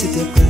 kau kira